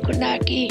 kunaki.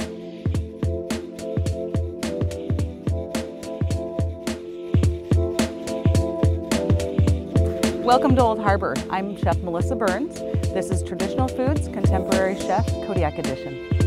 Welcome to Old Harbor. I'm Chef Melissa Berns. This is Traditional Foods Contemporary Chef Kodiak Edition.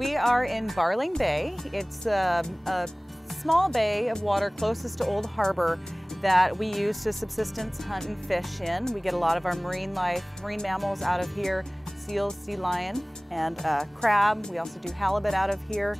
We are in Barling Bay. It's a, a small bay of water closest to Old Harbor that we use to subsistence hunt and fish in. We get a lot of our marine life, marine mammals out of here, seals, sea lion, and uh, crab. We also do halibut out of here.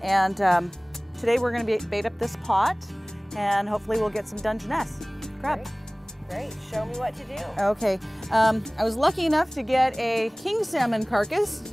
And um, today we're gonna be, bait up this pot and hopefully we'll get some Dungeness crab. Great. Show me what to do. Okay, um, I was lucky enough to get a king salmon carcass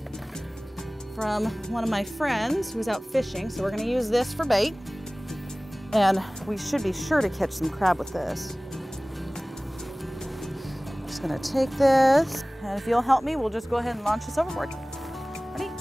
from one of my friends who's out fishing. So we're gonna use this for bait. And we should be sure to catch some crab with this. Just gonna take this, and if you'll help me, we'll just go ahead and launch this overboard. Ready?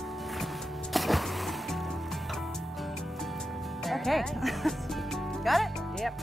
Very Okay. nice. Got it? Yep.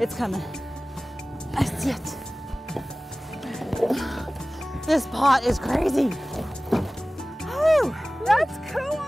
It's coming. I see it. This pot is crazy. Whew. That's cool.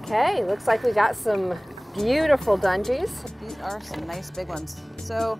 okay, looks like we got some beautiful dungies. These are some nice big ones. So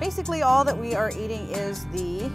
basically all that we are eating is the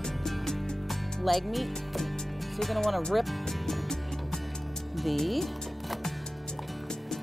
leg meat. So you're gonna wanna rip the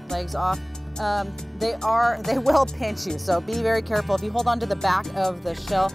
legs off. Um, they are, they will pinch you, so be very careful. If you hold on to the back of the shell,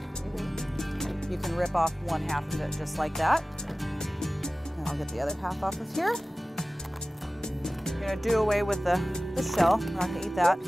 you can rip off one half of it just like that. And I'll get the other half off of here. You're gonna do away with the, the shell. We're not gonna eat that.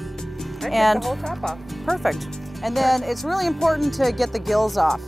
I And- the whole top off. Perfect. And then it's really important to get the gills off.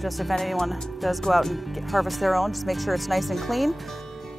Just if anyone does go out and get, harvest their own, just make sure it's nice and clean.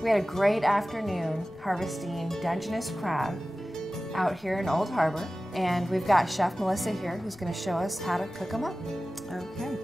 We had a great afternoon harvesting Dungeness crab out here in Old Harbor. And we've got Chef Melissa here who's going to show us how to cook them up. Okay.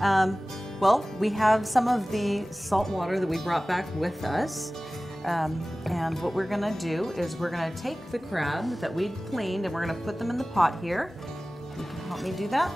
Um, well, we have some of the salt water that we brought back with us. Um, and what we're gonna do is we're gonna take the crab that we cleaned and we're gonna put them in the pot here. You can help me do that?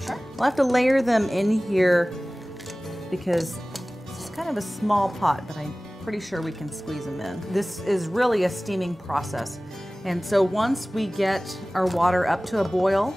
Sure. We'll have to layer them in here because it's kind of a small pot, but I'm pretty sure we can squeeze them in. This is really a steaming process. And so once we get our water up to a boil,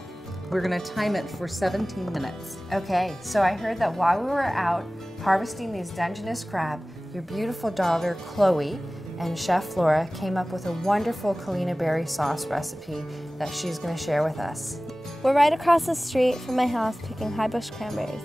we're gonna time it for 17 minutes. Okay, so I heard that while we were out harvesting these Dungeness crab, your beautiful daughter Chloe and Chef Flora came up with a wonderful Kalina berry sauce recipe that she's going to share with us. We're right across the street from my house picking high bush cranberries.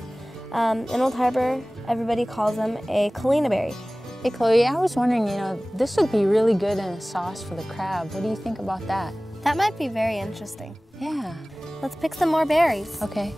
Um, in Old Harbor, everybody calls them a Kalina berry. Hey Chloe, I was wondering, you know, this would be really good in a sauce for the crab. What do you think about that? That might be very interesting. Yeah. Let's pick some more berries. Okay.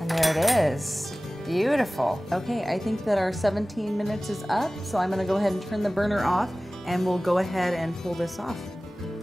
And there it is. Beautiful. Okay, I think that our 17 minutes is up, so I'm gonna go ahead and turn the burner off and we'll go ahead and pull this off.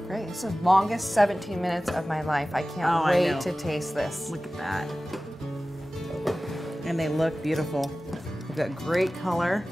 Great. This is the longest 17 minutes of my life. I can't Oh, wait know. to taste this. Look at that. And they look beautiful. They've got great color.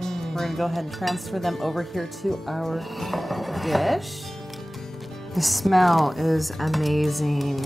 Mm. We're gonna go ahead and transfer them over here to our dish. The smell is amazing.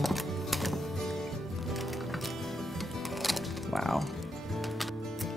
Wow.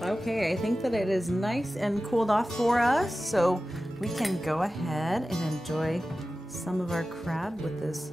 Okay, I think that it is nice and cooled off for us, so we can go ahead and enjoy some of our crab with this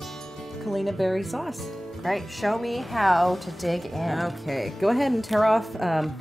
Kalina berry sauce. Great. Show me how to dig in. Okay, go ahead and tear off um,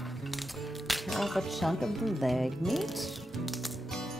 tear off a chunk of the leg meat.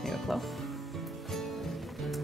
Here you go.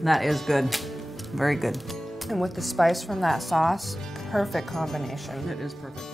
That is good. Very good. And with the spice from that sauce, perfect combination. It is perfect.